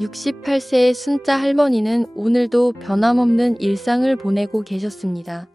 68세의 순자 할머니는 오늘도 변함없는 일상을 보내고 계셨습니다.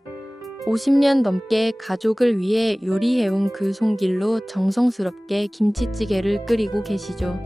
50년 넘게 가족을 위해 요리해온 그 손길로 정성스럽게 김치찌개를 끓이고 계시죠.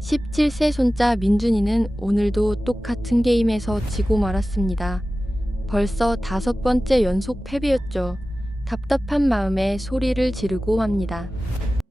17세 손자 민준이는 오늘도 똑같은 게임에서 지고 말았습니다. 벌써 다섯 번째 연속 패배였죠. 답답한 마음에 소리를 지르고 합니다.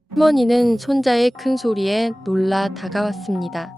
할머니는 손자의 큰 소리에 놀라 다가왔습니다.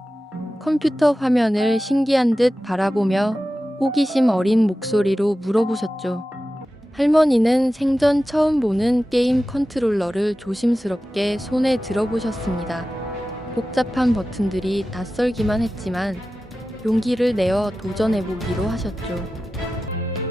컴퓨터 화면을 신기한 듯 바라보며 호기심 어린 목소리로 물어보셨죠. 할머니는 생전 처음 보는 게임 컨트롤러를 조심스럽게 손에 들어보셨습니다. 복잡한 버튼들이 낯설기만 했지만 용기를 내어 도전해보기로 하셨죠.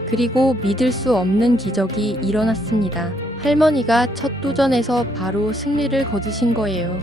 그리고 믿을 수 없는 기적이 일어났습니다. 할머니가 첫 도전에서 바로 승리를 거두신 거예요.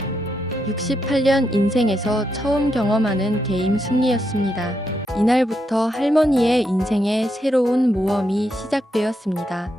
68년 인생에서 처음 경험하는 게임 승리였습니다. 이날부터 할머니의 인생에 새로운 모험이 시작되었습니다.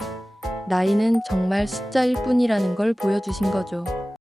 나이는 정말 숫자일 뿐이라는 걸 보여주신 거죠.